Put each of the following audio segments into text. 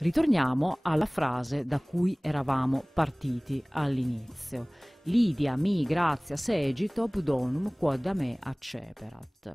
Ritorniamo alla frase da cui eravamo partiti all'inizio. Lidia mi grazia segito pudonum quod a me acceperat.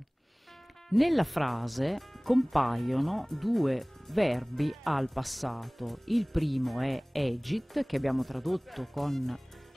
Nella frase compaiono due verbi al passato. Il primo è egit, che abbiamo tradotto con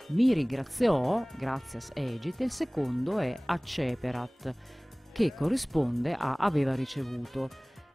mi ringraziò, gracias egit, e il secondo è acceperat, che corrisponde a aveva ricevuto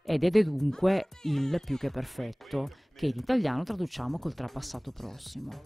ed è dunque il più che perfetto, che in italiano traduciamo col trapassato prossimo.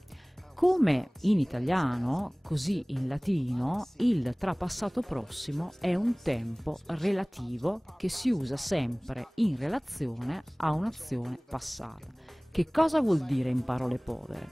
Come in italiano, così in latino, il trapassato prossimo è un tempo relativo che si usa sempre in relazione a un'azione passata. Che cosa vuol dire in parole povere?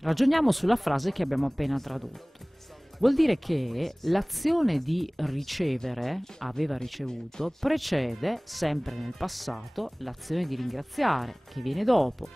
Ragioniamo sulla frase che abbiamo appena tradotto. Vuol dire che l'azione di ricevere, aveva ricevuto, precede sempre nel passato l'azione di ringraziare, che viene dopo.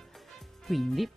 Quindi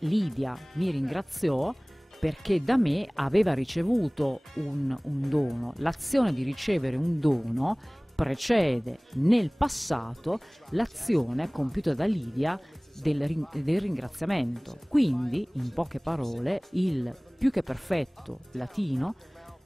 Lidia mi ringraziò perché da me aveva ricevuto un, un dono. L'azione di ricevere un dono precede nel passato l'azione compiuta da Lidia del, del, ringraziamento. Quindi, in poche parole, il più che perfetto latino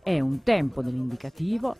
è un tempo dell'indicativo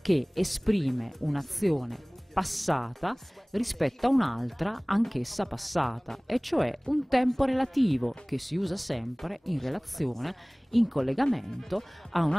che esprime un'azione passata rispetto a un'altra anch'essa passata, e cioè un tempo relativo che si usa sempre in relazione, in collegamento a, a un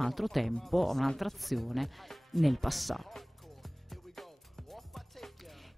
altro tempo, a un'altra azione nel passato.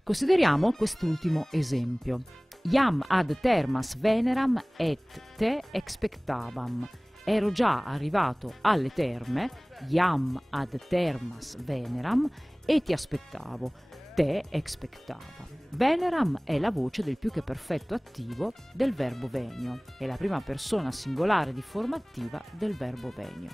Consideriamo quest'ultimo esempio. Iam ad termas veneram et te expectavam. Ero già arrivato alle terme, iam ad termas veneram, e ti aspettavo, te expectava. Veneram è la voce del più che perfetto attivo del verbo venio, è la prima persona singolare di forma attiva del verbo venio.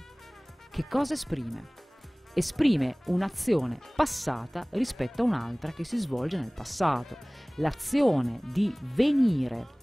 Che cosa esprime? esprime un'azione passata rispetto a un'altra che si svolge nel passato. L'azione di venire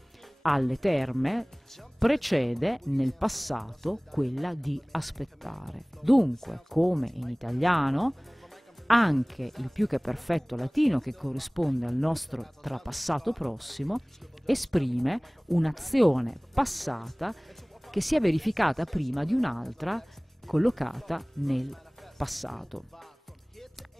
alle terme precede nel passato quella di aspettare. Dunque, come in italiano, anche il più che perfetto latino che corrisponde al nostro trapassato prossimo esprime un'azione passata che si è verificata prima di un'altra collocata nel passato.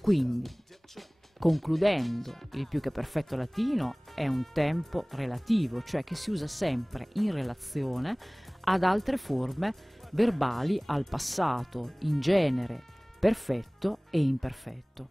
Quindi, concludendo, il più che perfetto latino è un tempo relativo, cioè che si usa sempre in relazione ad altre forme verbali al passato, in genere perfetto e imperfetto.